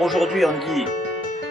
Aujourd'hui, on dit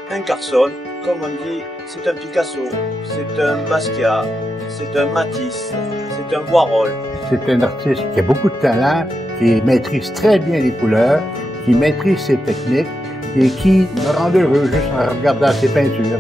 un Carson, comme on dit c'est un Picasso, c'est un Basquiat, c'est un Matisse, c'est un Warhol. C'est un artiste qui a beaucoup de talent, qui maîtrise très bien les couleurs, qui maîtrise ses techniques et qui me rend heureux juste en regardant ses peintures.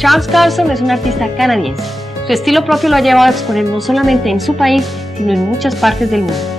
Charles Carson es un artista canadiense. Su estilo propio lo ha llevado a exponer no solamente en su país, sino en muchas partes del mundo.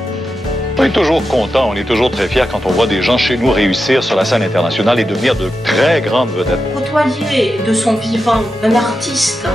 On est toujours content, on est toujours très fiers quand on voit des gens chez nous réussir sur la scène internationale et devenir de très grandes vedettes. Côtoyer de son vivant un artiste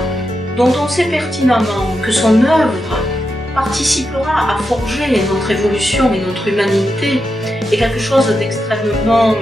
dont on sait pertinemment que son œuvre participera à forger notre évolution et notre humanité est quelque chose d'extrêmement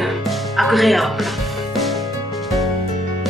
agréable.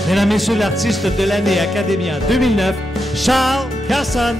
Mesdames, Messieurs, l'artiste de l'année Academia 2009, Charles Carson.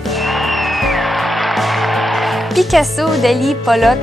Picasso, Dali, Pollock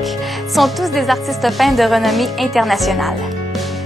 sont tous des artistes peints de renommée internationale.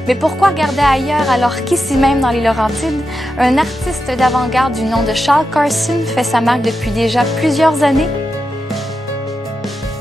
Mais pourquoi regarder ailleurs alors qu'ici même dans les Laurentides, un artiste d'avant-garde du nom de Charles Carson fait sa marque depuis déjà plusieurs années?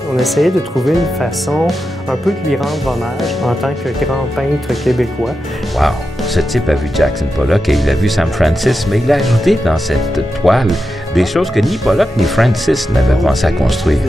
On essayait de trouver une façon un peu de lui rendre hommage en tant que grand peintre québécois. Wow! Ce type a vu Jackson Pollock et il a vu Sam Francis, mais il a ajouté dans cette toile des choses que ni Pollock ni Francis n'avaient pensé à construire.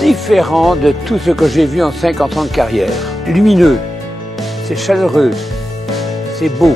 Différent de tout ce que j'ai vu en 50 ans de carrière. Lumineux, c'est chaleureux, c'est beau,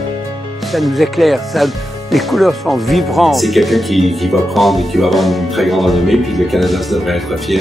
ça nous éclaire, ça, les couleurs sont vibrantes. C'est quelqu'un qui, qui, va prendre et qui va avoir une très grande renommée, puis le Canada devrait être fier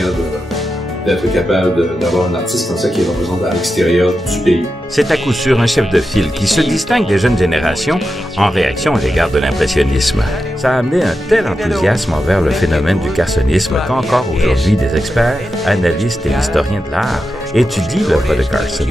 d'être capable d'avoir un artiste comme ça qui représente à l'extérieur du pays. C'est à coup sûr un chef de file qui se distingue des jeunes générations en réaction à l'égard de l'impressionnisme. Ça a amené un tel enthousiasme envers le phénomène du carsonisme qu'encore aujourd'hui des experts, analystes et historiens de l'art étudient l'œuvre de Carson.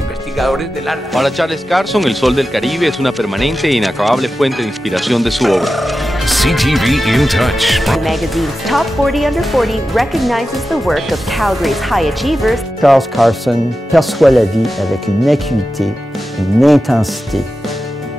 Para Charles Carson, el sol del Caribe es una permanente e inacabable fuente de inspiración de su obra. CTV In Touch. The magazine's Top 40 Under 40 recognizes the work of Calgary's high achievers. Charles Carson perçoit la vie avec une acuité, une intensité,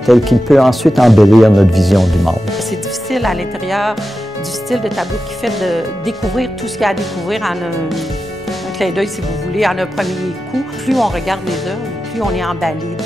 telle qu'il peut ensuite embellir notre vision du monde. C'est difficile à l'intérieur du style de tableau qui fait de découvrir tout ce qu'il y a à découvrir en un, un clin d'œil, si vous voulez, en un premier coup. Plus on regarde les œuvres, plus on est emballé.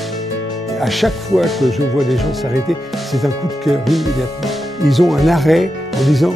À chaque fois que je vois des gens s'arrêter, c'est un coup de cœur immédiatement. Ils ont un arrêt en disant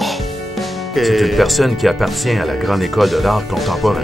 oh. C'est une personne qui appartient à la grande école de l'art contemporain.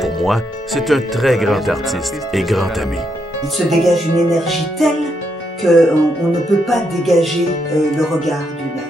Pour moi, c'est un très grand artiste et grand ami. Il se dégage une énergie telle qu'on on ne peut pas dégager euh, le regard d'une œuvre.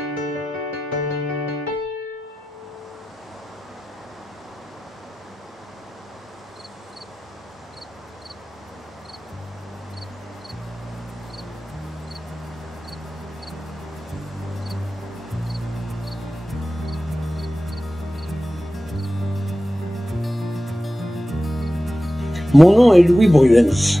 Mon nom est Louis Bruens.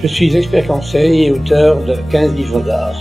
Je suis expert conseil et auteur de 15 livres d'art.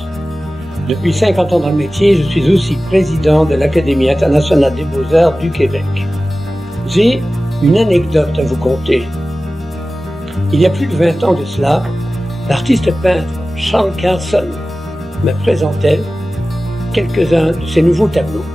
Depuis 50 ans dans le métier, je suis aussi président de l'Académie internationale des beaux-arts du Québec. J'ai une anecdote à vous conter. Il y a plus de 20 ans de cela, l'artiste peintre Charles Carson me présentait quelques-uns de ses nouveaux tableaux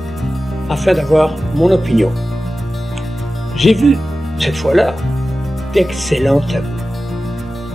afin d'avoir mon opinion. J'ai vu, cette fois-là, d'excellents tableaux,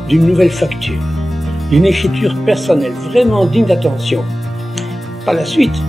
d'une nouvelle facture, d'une écriture personnelle vraiment digne d'attention. Par la suite,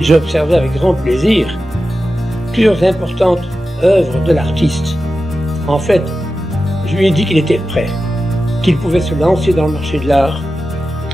j'ai observé avec grand plaisir plusieurs importantes œuvres de l'artiste. En fait, je lui ai dit qu'il était prêt, qu'il pouvait se lancer dans le marché de l'art,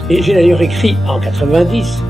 et j'ai d'ailleurs écrit en 90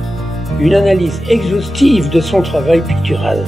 une analyse exhaustive de son travail pictural.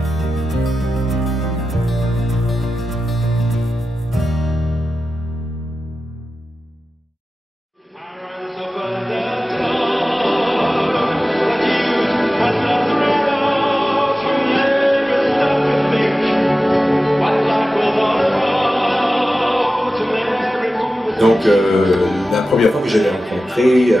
Première fois que je l'ai rencontré, euh,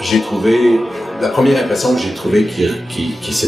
j'ai trouvé la première impression que j'ai trouvé qu'il qui, qui,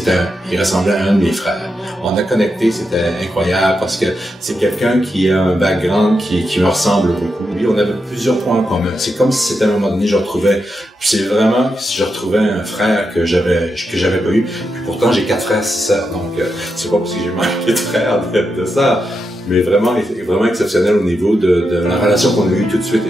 il ressemblait à un de mes frères. On a connecté, c'était incroyable parce que c'est quelqu'un qui a un background qui, qui me ressemble beaucoup. Lui, on avait plusieurs points en commun. C'est comme si c'était à un moment donné, je retrouvais, c'est vraiment si je retrouvais un frère que j'avais que j'avais pas eu. Puis pourtant, j'ai quatre frères, six sœurs, donc euh, c'est pas parce que j'ai manqué de frères de, de ça, mais vraiment, vraiment exceptionnel au niveau de, de la relation qu'on a eue tout de suite,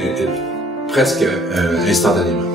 presque euh, instantanément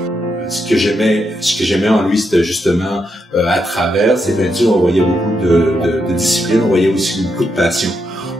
ce que j'aimais, ce que j'aimais en lui, c'était justement euh, à travers ses peintures, on voyait beaucoup de, de, de, discipline, on voyait aussi beaucoup de passion,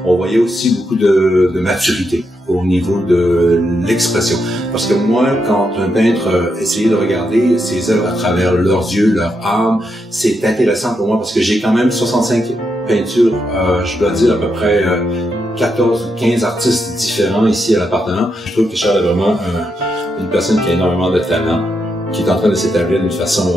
on voyait aussi beaucoup de, de maturité au niveau de l'expression. Parce que moi, quand un peintre essayait de regarder ses œuvres à travers leurs yeux, leur âme, c'est intéressant pour moi parce que j'ai quand même 65 peintures, euh, je dois dire à peu près euh, 14 ou 15 artistes différents ici à l'appartement. Je trouve que Charles est vraiment euh, une personne qui a énormément de talent qui est en train de s'établir d'une façon,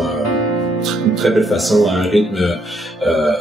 euh, une très belle façon, à un rythme euh,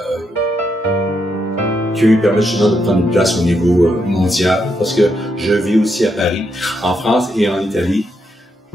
qui lui permet justement de prendre une place au niveau euh, mondial, parce que je vis aussi à Paris, en France et en Italie,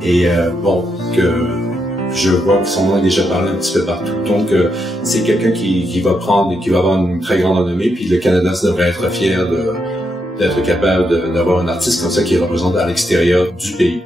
et euh, bon, que je vois que son nom est déjà parlé un petit peu partout. Donc, euh, c'est quelqu'un qui, va prendre, qui va avoir une très grande renommée, puis le Canada devrait être fier d'être capable d'avoir un artiste comme ça qui représente à l'extérieur du pays.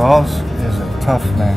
Charles is a tough man.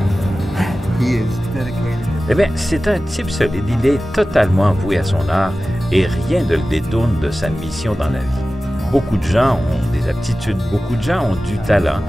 He is dedicated. Eh bien, c'est un type solide. Il est totalement voué à son art et rien ne le détourne de sa mission dans la vie. Beaucoup de gens ont des aptitudes, beaucoup de gens ont du talent,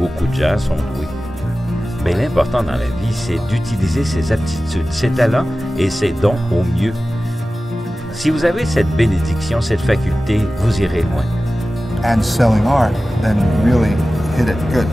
beaucoup de gens sont doués. Mais l'important dans la vie, c'est d'utiliser ses aptitudes, ses talents et ses dons au mieux. Si vous avez cette bénédiction, cette faculté, vous irez loin. And selling art, then really hit it good.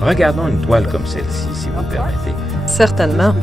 Regardons une toile comme celle-ci, si vous permettez. Certainement.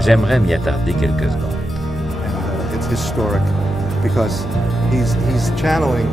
J'aimerais m'y attarder quelques secondes. It's historic because he's, he's channeling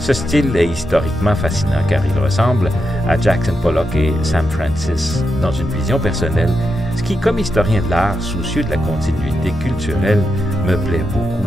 Ce style est historiquement fascinant car il ressemble à Jackson Pollock et Sam Francis dans une vision personnelle, ce qui, comme historien de l'art soucieux de la continuité culturelle, me plaît beaucoup.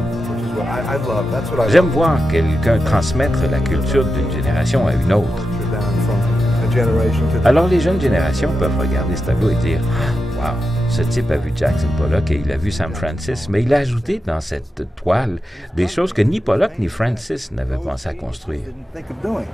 J'aime voir quelqu'un transmettre la culture d'une génération à une autre. Alors les jeunes générations peuvent regarder ce tableau et dire Wow, ce type a vu Jackson Pollock et il a vu Sam Francis, mais il a ajouté dans cette toile des choses que ni Pollock ni Francis n'avaient pensé à construire. doing.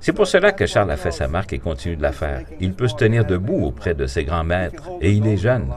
C'est pour cela que Charles a fait sa marque et continue de la faire. Il peut se tenir debout auprès de ses grands maîtres et il est jeune.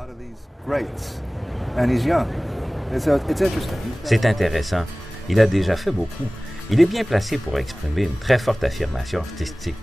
C'est intéressant. Il a déjà fait beaucoup. Il est bien placé pour exprimer une très forte affirmation artistique.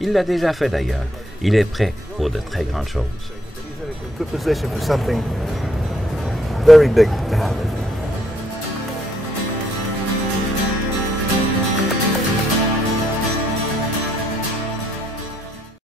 Il l'a déjà fait d'ailleurs. Il est prêt pour de très grandes choses.